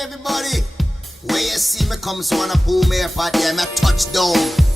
everybody. Where you see me come, so on a pull me up at them, I touchdown.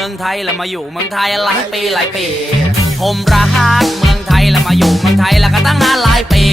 มืองไทยแล้วมาอยู่เมืองไทยหลายปีหลายปี ผมรักเมืองไทยแล้วมาอยู่เมืองไทยแล้วก็ตั้งนานหลายปี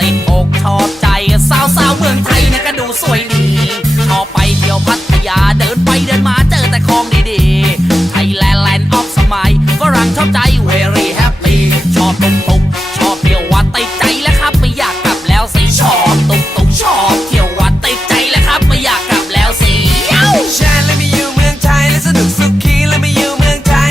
ติดอกชอบใจสาวสาวๆเมืองไทยเนี่ยก็ดูสวยดีชอบไปเที่ยวพัทยาเดินไปเดินมา